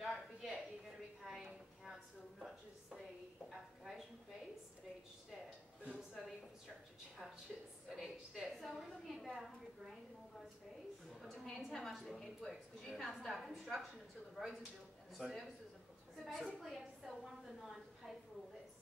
don't forget, you're gonna be paying council not just the application fees at each step, but also the infrastructure charges at each step. So we're looking at about a hundred grand in all those fees? Well, it depends how much the head works, because you can't start construction until the roads are built and the So- services are put in. So through. basically you have to sell one of the nine to pay for all this?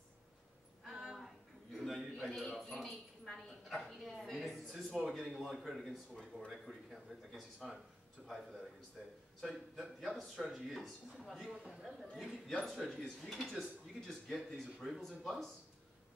Um, way. You know, you You pay that need, up front. need money in You need- This is why we're getting a line of credit against, or, or an equity account against his home to pay for that against there. So the, the other strategy is, you, you could, the other strategy is, you could just, you could just get these approvals in place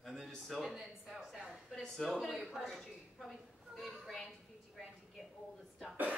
and then just sell it. And it. then sell. Sell, but it's Sell. still gonna cost you probably thirty grand to fifty grand to get all the stuff done.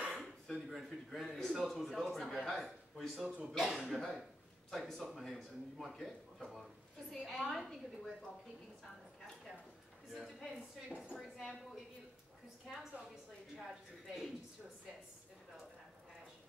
Thirty grand, fifty grand, and you sell it to a developer and go, hey, or you sell it to a builder and go, hey, take this off my hands, and you might get a couple hundred. Because see, I think it'd be worthwhile keeping some of the cash cow. Because it depends too, because for example, if you, because council obviously charges a fee just to assess a development application.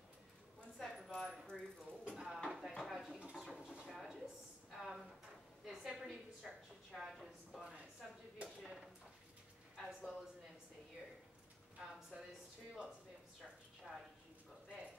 Once they provide approval, uh, they charge infrastructure charges. Um, there's separate infrastructure charges on a subdivision as well as an MCU. Um, so there's two lots of infrastructure charges you've got there.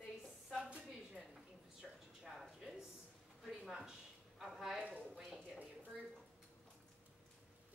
These subdivision infrastructure charges pretty much are payable when you get the approval.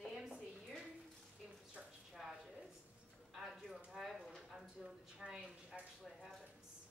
The MCU infrastructure charges aren't due and payable until the change actually happens.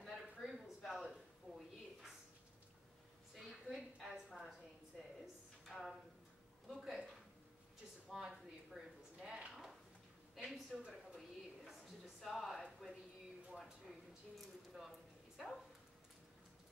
And that approval's valid for four years. So you could, as Martine says, um, look at just applying for the approvals now. Then you've still got a couple of years to decide whether you want to continue with developing it yourself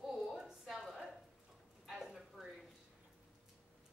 or sell it as an approved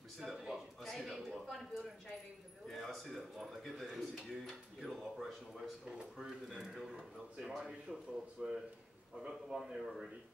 We see that a lot, I see that JV a lot. find a builder and JV with a builder. Yeah, I see that a lot. They get the MCU, you get all operational works, all approved, and then builder will build See, my something. initial thoughts were, I've got the one there already,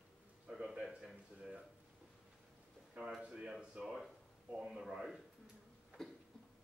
I got that tenanted out. Come over to the other side, on the road, mm-hmm.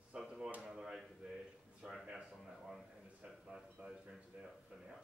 subdivide another acre there, throw a house on that one, and just have both of those rented out for now.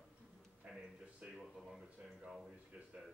And then just see what the longer term goal is, just as,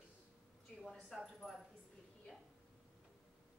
Do you want to subdivide this bit here?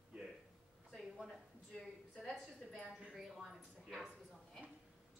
yeah, So you want to do, so that's just a boundary realignment, because the Yeah. house was on there.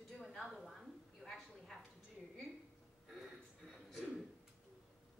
To do another one, you actually have to do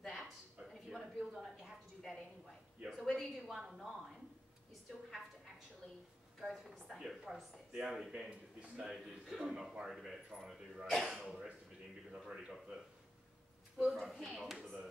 that, Uh, and if you yeah. want to build on it, you have to do that anyway. Yep. So whether you do one or nine, you still have to actually go through the same Yep. process. The only advantage at this stage is that I'm not worried about trying to do roads and all the rest of it in, because I've already got the Well, it frontage onto depends. the,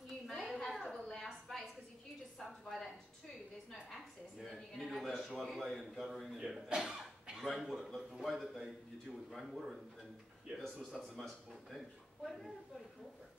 You may have to allow space, because if you just subdivide that into two, there's no access, and Yeah, then you you're need going to to allow have to driveway and guttering and, Yeah. and rainwater, like the way that they, you deal with rainwater and, and yeah. that sort of stuff is the most important thing. What about a body corporate?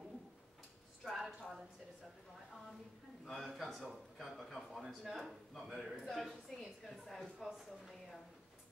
Ooh. strata title instead of subdivide. Um, you can. No, I can't sell it, I can't, I can't finance it. No? Not in that area. So I was just thinking it's gonna save costs on the, um,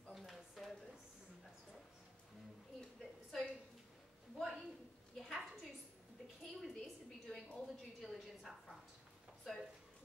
on the service Mm. aspects. You- the- So what you, you have to do, s- the key with this would be doing all the due diligence up front. So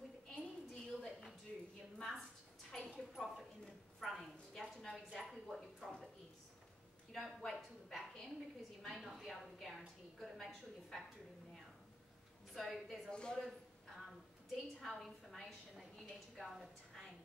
with any deal that you do, you must take your profit in the front end. You have to know exactly what your profit is. You don't wait till the back end because you may not be able to guarantee. You've got to make sure you factor it in now. So there's a lot of um, detailed information that you need to go and obtain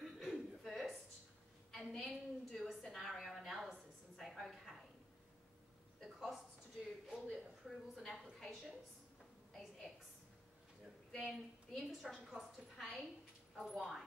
Yeah. first, and then do a scenario analysis and say, okay, the costs to do all the approvals and applications is X. Yeah. Then the infrastructure costs to pay are Y.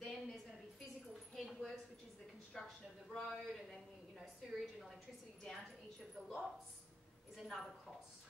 Then there's going to be physical headworks, which is the construction of the road, and then you know sewage and electricity down to each of the lots is another cost.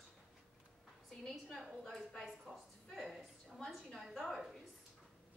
So you need to know all those base costs first, and once you know those,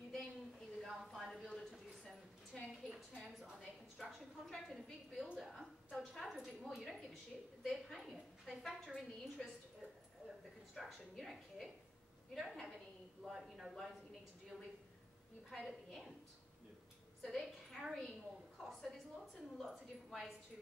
you then either go and find a builder to do some turnkey terms on their construction contract, and a big builder, they'll charge a bit more, you don't give a shit, they're paying it. They factor in the interest of, the construction, you don't care. You don't have any you know, loans that you need to deal with, you pay it at the end. Yeah. So they're carrying all the costs, so there's lots and lots of different ways to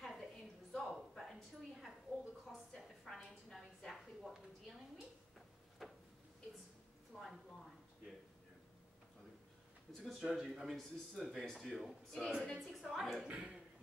have the end result, but until you have all the costs at the front end to know exactly what you're dealing with, it's flying blind. Yeah. I think It's a good strategy, I mean, this is an advanced deal, so. is, and it's exciting.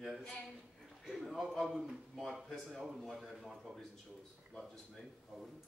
Yeah, it's, And and I, I wouldn't, my, personally, I wouldn't like to have nine properties in Shores, like just me, I wouldn't.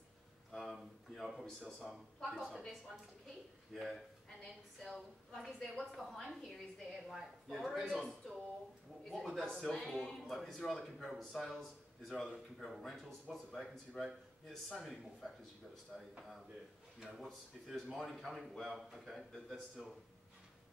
Um, you know, I'd probably sell some, pluck off the some. best ones to keep, Yeah, and then sell, like, is there, what's behind here, is there like Yeah, it depends on- forest or? What- is what it would that other sell for? Like, is there other comparable sales? Is Is there other comparable rentals? What's the vacancy rate? Yeah, there's so many more factors you've got to study. Um, Yeah. you know, what's, if there's mining coming, well, okay, that, that's still,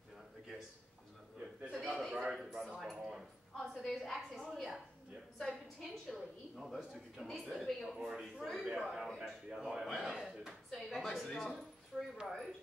you know, a guess, isn't it? Yeah, there's So these- another these are road that runs exciting. behind. Oh, so there's access Oh, here. Yep. So potentially, No, those two could come this up could there. be a I've already thought through about going road. back the other Oh, way. wow. I just- So you've That makes actually it got easier. through road,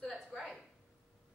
so that's great.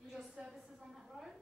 Is your services on that road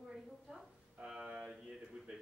already hooked up? Uh, yeah, there would be,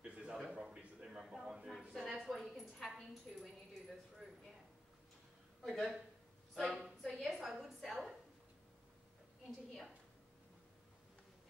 because there's other Okay. properties that then run behind there as So well. that's what you can tap into when you do the through, yeah. Okay, So, Um, so yes, I would sell it into here.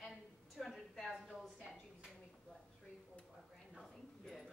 And two hundred thousand dollars stamp duty is gonna be like three, four, five grand, nothing. Yeah.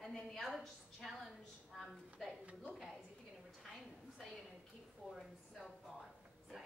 And then the other ch- challenge, um, that you would look at is if you're gonna retain them, say you're gonna keep four and sell five, say.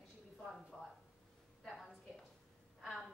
Actually, it'd be five and five, that one's kept. Um,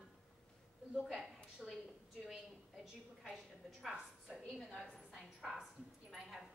look at actually doing a duplication of the trust, so even though it's the same trust, you may have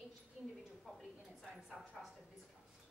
each individual property in its own sub-trust of this trust.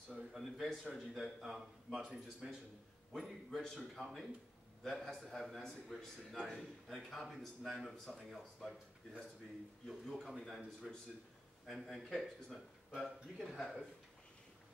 so an advanced strategy that, um, Martine just mentioned, when you register a company, that has to have an asset registered name, and it can't be the name of something else, like, it has to be, your, your company name is registered and, and kept, isn't it? But you can have,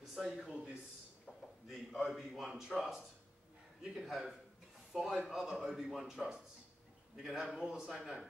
say you call this the OB1 Trust, you can have five other OB1 trusts. You can have them all the same name.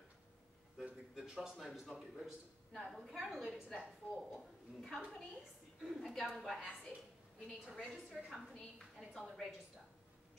The, the, the trust name does not get registered. No, well Karen alluded to that before, Mm. companies are governed by ASIC, you need to register a company and it's on the register.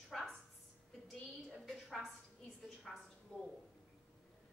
Trusts, the deed of the trust is the trust law.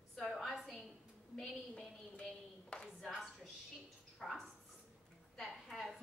So I've seen many, many, many disastrous shit trusts that have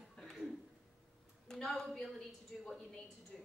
no ability to do what you need to do.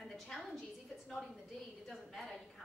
And the challenge is, if it's not in the deed, it doesn't matter, you can't do it.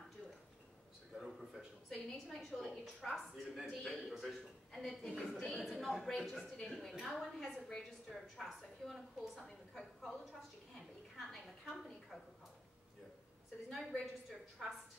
So go to a professional. So you need to make sure that you trust Even then, deed professional. and the thing is, deeds are not registered anywhere. No one has a register of trust. So if you want to call something the Coca-Cola Trust, you can, but you can't name a company Coca-Cola. Yeah. So there's no register of trust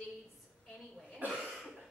deeds anywhere.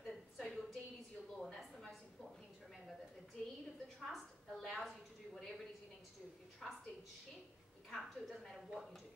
The, so your deed is your law, and that's the most important thing to remember, that the deed of the trust allows you to do whatever it is you need to do. If your trust deed's shit, you can't do it, doesn't matter what you do.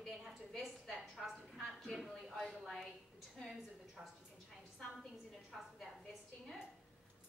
You then have to vest that trust. You can't generally overlay the terms of the trust. You can change some things in a trust without vesting it,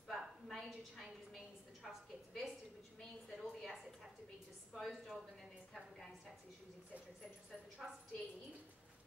but major changes means the trust gets vested, which means that all the assets have to be disposed of, and then there's capital gains tax issues, etc., etc. So the trust deed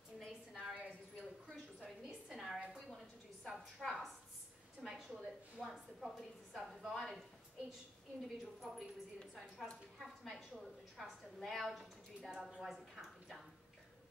in these scenarios is really crucial. So in this scenario, if we wanted to do sub-trusts to make sure that once the properties are subdivided, each individual property was in its own trust, you have to make sure that the trust allowed you to do that, otherwise it can't be done.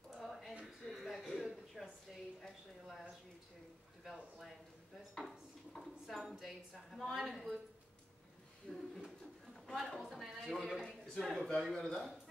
Well, and to make sure the trustee actually allows you to develop land in the first place. Some don't have. Mine in are good. Mine are awesome, they Do know you want to, everything. is there a good value out of that?